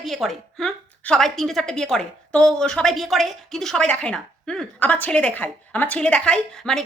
সবাই বিয়ে করে। হুম সবাই তিনটে চারটে বিয়ে করে। তো সবাই বিয়ে করে কিন্তু সবাই দেখায় না। হুম আমার ছেলে দেখাই। আমার ছেলে দেখাই মানে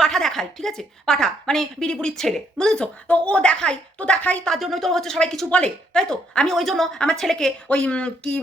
পাঠা দেখাই, ঠিক আছে? পাঠা মানে বিড়ি বুড়ির ছেলে, বুঝেছ? তো ও দেখাই, তো দেখাই, তার জন্যই তো হচ্ছে সবাই কিছু বলে, তাই তো? আমি ওই জন্য আমার ছেলেকে ওই কি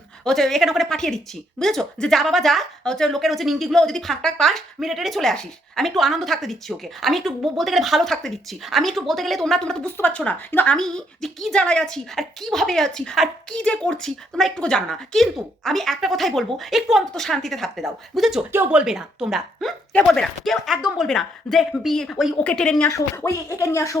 হচ্ছে এখানে ওখানে পাঠিয়ে দিচ্ছি, বুঝেছ? যে যা বাবা যা, হচ্ছে লোকের হচ্ছে নিমকিগুলো, যদি ফাঁক টাক পাস, মেরে টেরে চলে আসিস। আমি একটু আনন্দ থাকতে দিচ্ছি ওকে। আমি একটু বলতে গেলে ভালো থাকতে দিচ্ছি। আমি একটু বলতে গেলে তোমরা তোমরা তো বুঝতে পারছ না। কিন্তু আমি যে কি জ্বালায় আছি, আর কীভাবে আছি, আর কি যে করছি, তোমরা একটুকু জানো না। কিন্তু আমি একটা কথাই বলব, একটু অন্তত শান্তিতে থাকতে দাও। বুঝেছ? কেউ বলবে না তোমরা, হুম? কেউ বলবে না, কেউ একদম বলবে না যে বিয়ে, ওই ওকে টেনে নিয়ে আসো, ওই একে নিয়ে আসো,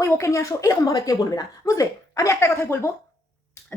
ওই ওকে নিয়ে আসো এরকম ভাবে কেউ বলবে না, বুঝলে? আমি একটা কথাই বলব,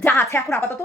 যা আছে এখন আপাতত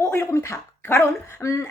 ও ওইরকমই থাক। কারণ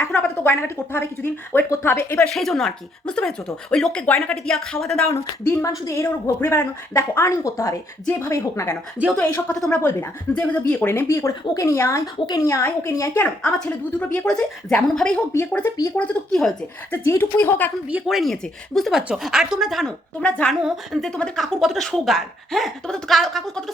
এখন আপাতত গয়নাকাটি করতে হবে, কিছুদিন ওয়েট করতে হবে। এবার সেই জন্য আর কি। বুঝতে পেরেছ তো? ওই লোককে গয়নাকাটি দিয়া খাওয়াতে দাওয়ানো, দিন মান শুধু এর ওর ঘুরে বেড়ানো, দেখো আর্নিং করতে হবে, যেভাবেই হোক না কেন। যেহেতু এইসব কথা তোমরা বলবে না যেহেতু বিয়ে করে নে, বিয়ে করে, ওকে নিয়ে আয়, ওকে নিয়ে আয়, ওকে নিয়ে আয়, কেন? আমার ছেলে দু দুটো বিয়ে করেছে, যেমনভাবেই হোক বিয়ে করেছে বিয়ে করেছে তো কি হয়েছে? যে যেটুকুই হোক এখন বিয়ে করে নিয়েছে, বুঝতে পারছ? আর তোমরা জানো তোমরা জানো যে তোমাদের কাকুর কতটা সুগার হ্যাঁ? তোমাদের কাকুর কতটা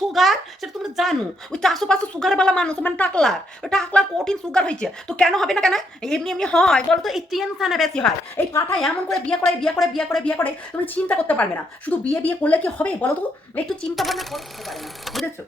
সুগার সেটা তোমরা জানো। ওই চারশো পাঁচশো সুগারওয়ালা মানুষ মানে টাকলার, ওই টাকলার কঠিন সুগার হয়েছে। তো কেন হবে না কেন? এমনি এমনি হয়, বলতো এই টেনশনে বেশি হয়। এই পাঠায় এমন করে বিয়ে করে বিয়ে করে বিয়ে করে বিয়ে করে তুমি চিন্তা করতে পারবে না। শুধু বিয়ে বিয়ে করলে কি হবে বলো তো একটু চিন্তা ভাবনা করতে পারে না, বুঝেছ?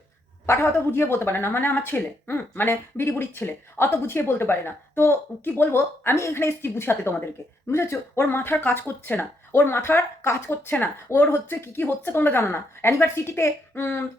পাঠা অত বুঝিয়ে বলতে পারে না মানে আমার ছেলে, হুম মানে বিড়ি বুড়ির ছেলে, অত বুঝিয়ে বলতে পারে না। তো কি বলব, আমি এখানে এসেছি বুঝাতে তোমাদেরকে, বুঝেছ? ওর মাথার কাজ করছে না, ওর মাথার কাজ করছে না, ওর হচ্ছে কি কি হচ্ছে তোমরা জানো না। অ্যানিভার্সিটিতে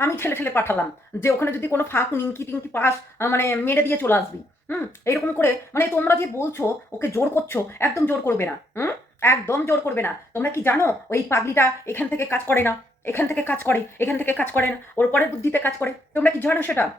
আমি ঠেলে ঠেলে পাঠালাম যে ওখানে যদি কোনো ফাঁক, নিমকি টিমকি পাস মানে মেরে দিয়ে চলে আসবি, হুম, এরকম করে মানে তোমরা যে বলছো, ওকে জোর করছ, একদম জোর করবে না, হুম? একদম জোর করবে না। তোমরা কি জানো? ওই পাগলিটা এখান থেকে কাজ করে না। এখান থেকে কাজ করে, এখান থেকে কাজ করে না। ওর পরের বুদ্ধিতে কাজ করে। তোমরা কি জানো সেটা?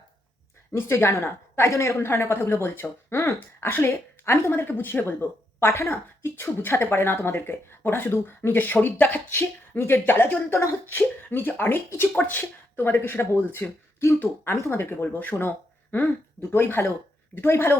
নিশ্চয়ই জানো না। তাই জন্য এরকম ধরনের কথাগুলো বলছো। হুম? আসলে আমি তোমাদেরকে বুঝিয়ে বলব পাঠা না কিচ্ছু বুঝাতে পারে না তোমাদেরকে। ওরা শুধু নিজের শরীর দেখাচ্ছে, নিজের জ্বালা যন্ত্রণা হচ্ছে, নিজে অনেক কিছু করছে, তোমাদেরকে সেটা বলছে। কিন্তু আমি তোমাদেরকে বলব, শোনো, হুম? দুটোই ভালো দুটোই ভালো,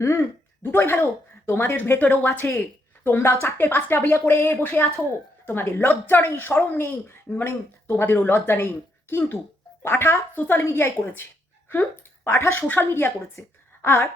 হুম? দুটোই ভালো। তোমাদের ভেতরেও আছে তোমরাও চারটে পাঁচটা বিয়ে করে বসে আছো। তোমাদের লজ্জা নেই সরম নেই মানে তোমাদেরও লজ্জা নেই। কিন্তু পাঠা সোশ্যাল মিডিয়ায় করেছে। হুম? পাঠা সোশ্যাল মিডিয়া করেছে। আর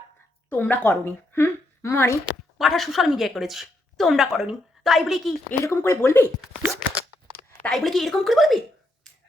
তোমরা করনি। হুম? মানে পাঠা সোশ্যাল মিডিয়ায় করেছে। তোমরা করনি। তাই বলে কি এরকম করে বলবে? তাই বলে কি এরকম করে বলবে?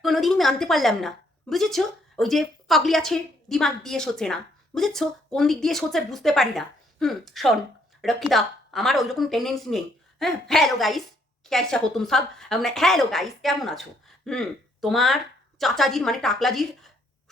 কোনোদিনই মানতে পারলাম না। বুঝেছ? ওই যে পাগলি আছে, দিমাগ দিয়ে সোচে না। বুঝেছ? কোন দিক দিয়ে সোচে বুঝতে পারি না। হুম, শোন, রক্ষিতা আমার ওই রকম টেন্ডেন্সি নেই। হ্যাঁ হ্যালো গাইস ক্যাশা হো তুম সব? মানে হ্যালো গাইস কেমন আছো? হুম, তোমার চাচাজির মানে টাকলাজির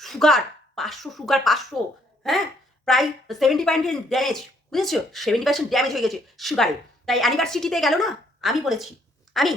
সুগার পাঁচশো সুগার পাঁচশো হ্যাঁ প্রায় সেভেন্টি পার্সেন্ট ড্যামেজ বুঝেছ? সেভেন্টি পার্সেন্ট ড্যামেজ হয়ে গেছে সুগারে তাই অ্যানিভার্সিটিতে গেল না? আমি বলেছি, আমি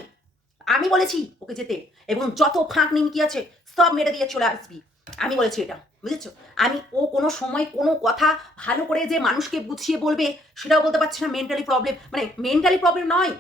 আমি বলেছি ওকে যেতে। এবং যত ফাঁক নিমকি আছে, সব মেরে দিয়ে চলে আসবি। আমি বলেছি এটা বুঝেছ? আমি ও কোনো সময় কোনো কথা ভালো করে যে মানুষকে বুঝিয়ে বলবে সেটাও বলতে পারছি না মেন্টালি প্রবলেম মানে মেন্টালি প্রবলেম নয়।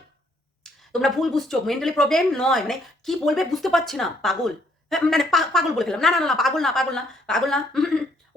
তোমরা ভুল বুঝছ মেন্টালি প্রবলেম নয় মানে কি বলবে বুঝতে পারছি না পাগল। হ্যাঁ, মানে পাগল বলে ফেলাম না না না পাগল না পাগল না পাগল না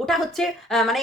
ওটা হচ্ছে মানে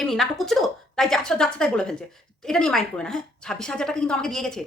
এমনি নাটক করছে তো তাই যাচ্ছে যাচ্ছে তাই বলে ফেলছে। এটা নিয়ে মাইন্ড করে না হ্যাঁ? ছাব্বিশ হাজার টাকা কিন্তু আমাকে দিয়ে গেছে।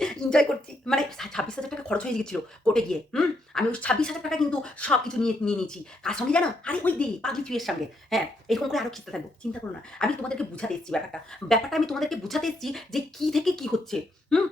এনজয় করছি। মানে ছাব্বিশ হাজার টাকা খরচ হয়ে গেছিল কোর্টে গিয়ে। হুম? আমি ওই ছাব্বিশ হাজার টাকা কিন্তু সব কিছু নিয়ে নিয়ে নিয়েছি। কার সঙ্গে জানো? আরে ওই দিই পাগলি চুয়ের সঙ্গে। হ্যাঁ এরকম করে আরও চিন্তা থাকব। চিন্তা করো না। আমি তোমাদেরকে বুঝাতে এসেছি ব্যাপারটা। ব্যাপারটা আমি তোমাদেরকে বুঝাতে এসেছি যে কী থেকে কি হচ্ছে। হুম?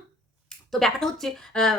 তো ব্যাপারটা হচ্ছে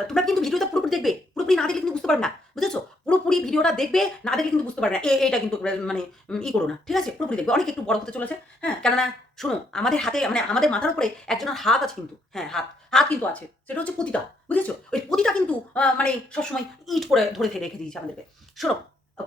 তোমরা কিন্তু ভিডিওটা পুরোপুরি দেখবে, পুরোপুরি না দেখলে কিন্তু বুঝতে পারবে না, বুঝেছ? পুরোপুরি ভিডিওটা দেখবে, না দেখলে কিন্তু বুঝতে পারবে না। এটা কিন্তু মানে ই করো না, ঠিক আছে? পুরোপুরি দেখবে। অনেক একটু বড় হতে চলেছে হ্যাঁ? কেননা, শোনো, আমাদের হাতে মানে আমাদের মাথার উপরে একজনের হাত আছে কিন্তু হ্যাঁ হাত হাত কিন্তু আছে, সেটা হচ্ছে পুতিটা, বুঝেছ? ওই পুতিটা কিন্তু মানে সবসময় ইট করে ধরে রেখে দিয়েছে আমাদেরকে। শোনো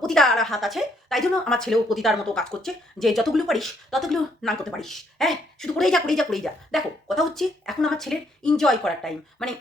পতিতার হাত আছে। তাই জন্য আমার ছেলেও পতিতার মতো কাজ করছে। যে যতগুলো পারিস, ততগুলো না করতে পারিস। হ্যাঁ শুধু করেই যা করেই যা করেই যা। দেখো, কথা হচ্ছে, এখন আমার ছেলের এনজয় করার টাইম মানে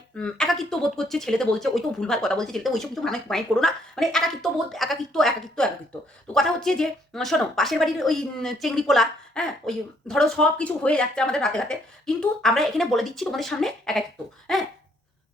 একাকিত্ব বোধ করছে, ছেলেতে বলছে, ওই তো ভুলভাল কথা বলছে, ছেলেতে ওইসব কিছু মানে মাইন্ড করো না। মানে একাকিত্ব বোধ, একাকিত্ব একাকিত্ব একাকিত্ব। তো কথা হচ্ছে যে শোনো, পাশের বাড়ির ওই চেংড়ি পোলা হ্যাঁ ওই, ধরো সব কিছু হয়ে যাচ্ছে আমাদের রাতে রাতে, কিন্তু আমরা এখানে বলে দিচ্ছি তোমাদের সামনে একাকিত্ব হ্যাঁ?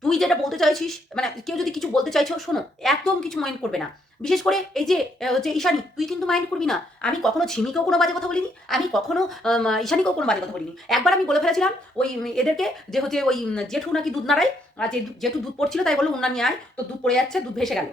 তুই যেটা বলতে চাইছিস মানে কেউ যদি কিছু বলতে চাইছো, শোনো, একদম কিছু মাইন্ড করবে না। বিশেষ করে এই যে হচ্ছে ঈশানি, তুই কিন্তু মাইন্ড করবি না। আমি কখনো ঝিমিকেও কোনো বাজে কথা বলিনি, আমি কখনো ঈশানিকেও কোনো বাজে কথা বলিনি। একবার আমি বলে ফেলেছিলাম, ওই এদেরকে যে হচ্ছে ওই জেঠু নাকি দুধ নাড়াই আর যে দুধ পড়ছিল তাই বলল উন্না নিয়ে আয় তো দুধ পড়ে যাচ্ছে, দুধ ভেসে গেল।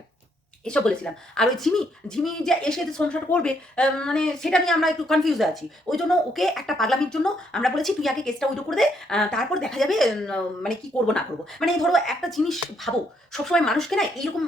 এসব বলেছিলাম। আর ওই ঝিমি ঝিমি যে এসে যে সংসার করবে মানে সেটা নিয়ে আমরা একটু কনফিউজে আছি। ওই জন্য ওকে একটা পাগলামির জন্য আমরা বলেছি, তুই আগে কেসটা উইডো করে দে তারপর দেখা যাবে মানে কি করব না করব। মানে ধরো একটা জিনিস ভাবো, সবসময় মানুষকে না এইরকম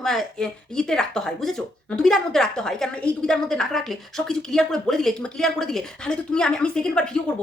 ইতে রাখতে হয়, বুঝেছ? দুবিধার মধ্যে রাখতে হয় কারণ এই দুবিধার মধ্যে না রাখলে সব কিছু ক্লিয়ার করে বলে দিলে কিংবা ক্লিয়ার করে দিলে, তাহলে তো তুমি, আমি আমি সেকেন্ড বার ভিডিও করব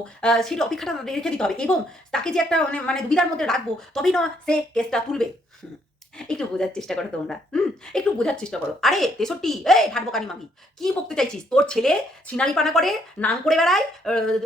সেটা অপেক্ষাটা রেখে দিতে হবে। এবং তাকে যে একটা মানে মানে দুবিধার মধ্যে রাখব, তবেই না সে কেসটা তুলবে। একটু বোঝার চেষ্টা করো তোমরা। হুম, একটু বোঝার চেষ্টা করো। আরে, তেষট্টি, এই ভাটবকানি মাগি, কি বকতে চাইছিস? তোর ছেলে সিনারি পানা করে নাম করে বেড়ায়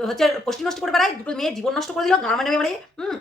হচ্ছে পষ্টি নষ্ট করে বেড়ায়, দুটো মেয়ে জীবন নষ্ট করে দিল গান মেরে মেরে, হুম।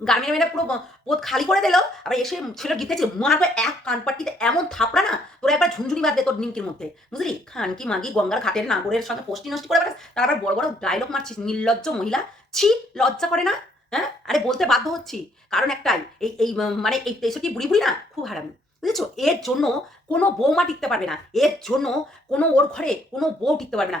গান মেরে মেরে পুরো পোত খালি করে দিল, আবার এসে ছেলে গিতেছে মারবে এক কানপাট্টিতে এমন থাপড়া না, তোরা একবার ঝুনঝুনি দে তোর নিমকির মধ্যে। বুঝলি? খান কি মাগি, গঙ্গার ঘাটের নাগরের সঙ্গে পষ্টি নষ্ট করে বেড়াস তার আবার বড় বড় ডায়লগ মারছিস, নির্লজ্জ মহিলা। ছি, লজ্জা করে না? হ্যাঁ? আরে বলতে বাধ্য হচ্ছি। কারণ একটাই, এই এই মানে এই তেষট্টি বুড়ি বুড়ি না খুব হারামি, বুঝেছ? এর জন্য কোনো বৌমা টিকতে পারবে না। এর জন্য কোনো ওর ঘরে কোনো বউ টিকতে পারবে না।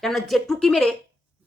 কেননা যে টুকি মেরে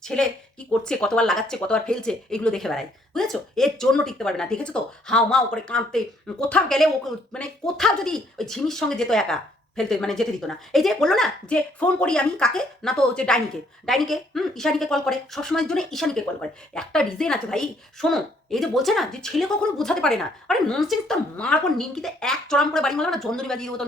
ছেলে কি করছে, কতবার লাগাচ্ছে, কতবার ফেলছে, এগুলো দেখে বেড়ায়, বুঝেছ? এর জন্য টিকতে পারবে না, দেখেছ তো? হাও মাও করে কাঁদতে, কোথাও গেলে ও মানে কোথাও যদি ওই ঝিমির সঙ্গে যেত একা ফেলতে মানে যেতে দিত না। এই যে বলল না যে ফোন করি আমি কাকে? না তো যে ডাইনিকে। ডাইনিকে, হুম, ঈশানীকে কল করে। সবসময়ের জন্য ঈশানীকে কল করে। একটা রিজেন আছে ভাই, শোনো, এই যে বলছে না যে ছেলে কখনো বোঝাতে পারে না। আরে ননসেন্স তোর মার পর নিমকিতে এক চড়াম করে বাড়ি মারলো না জন্দরি বাজিয়ে দেবো তোর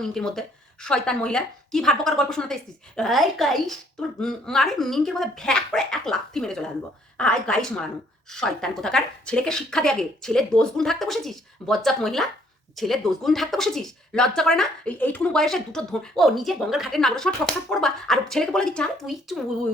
নিমকির মধ্যে। শয়তান মহিলা, কি ভাট বকার গল্প শোনাতে এসছিস? আই গাইস, তোর মারে নিমকির মধ্যে ভ্যাক করে এক লাথি মেরে চলে আসব। আয় গাইস মারানো। শয়তান কোথাকার? ছেলেকে শিক্ষা দে আগে। ছেলের দোষ গুণ থাকতে বসেছিস? বজ্জাত মহিলা ছেলের দোষ গুণ থাকতে বসেছিস? লজ্জা করে না? এই এইটুকু বয়সে দুটো ও নিজে গঙ্গার ঘাটের নাগরের সময় ঠকঠাক করবা আর ছেলেকে বলে দিচ্ছে, আরে তুই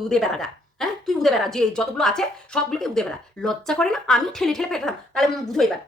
উদে বেড়াটা হ্যাঁ? তুই উদে বেড়া, যে যতগুলো আছে সবগুলোকে উদে বেড়া। লজ্জা করে না? আমি ঠেলে ঠেলে পেটালাম তাহলে বুঝো এবার।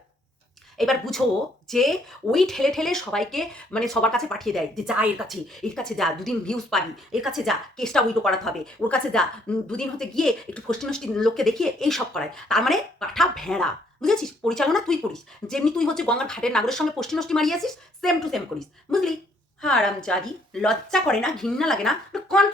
এবার বুঝো যে ওই ঠেলে ঠেলে সবাইকে মানে সবার কাছে পাঠিয়ে দেয় যে যা এর কাছে এর কাছে যা, দুদিন ভিউজ পাবি, এর কাছে যা কেসটা উইটো করাতে হবে, ওর কাছে যা দুদিন হতে গিয়ে একটু ফষ্টি নষ্টি লোককে দেখিয়ে এই সব করায়। তার মানে পাঠা ভেড়া। বুঝেছিস? পরিচালনা তুই করিস। যেমনি তুই হচ্ছে গঙ্গার ঘাটের নাগরের সঙ্গে পষ্টি নষ্টি মারিয়ে আসিস সেম টু সেম করিস। বুঝলি? হারাম জাদি লজ্জা করে না, ঘৃণা লাগে না কন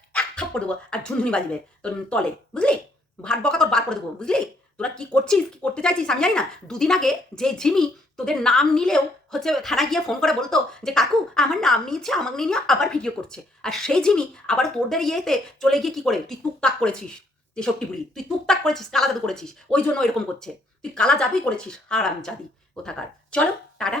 এক থাপ্পড় দেবো আর ঝুনঝুনি বাজবে তোর তলে, বুঝলি? ভাট বকা তোর বার করে দেবো, বুঝলি? তোরা কি করছিস, কি করতে চাইছিস, আমি জানি না। দুদিন আগে যে ঝিমি তোদের নাম নিলেও হচ্ছে থানা গিয়ে ফোন করে বলতো যে, কাকু, আমার নাম নিয়েছে, আমাকে নিয়ে নিয়ে আবার ভিডিও করছে। আর সেই ঝিমি আবার তোদের ইয়েতে চলে গিয়ে কি করে? তুই টুকটাক করেছিস। তেষট্টি বুড়ি তুই টুকটাক করেছিস, কালা জাদু করেছিস, ওই জন্য এরকম করছে। তুই কালা জাদুই করেছিস হারাম জাদি কোথাকার। চলো, টাটা,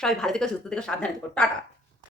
সবাই ভালো থেকে, সুস্থ থেকে, সাবধানে থেকো, টাটা।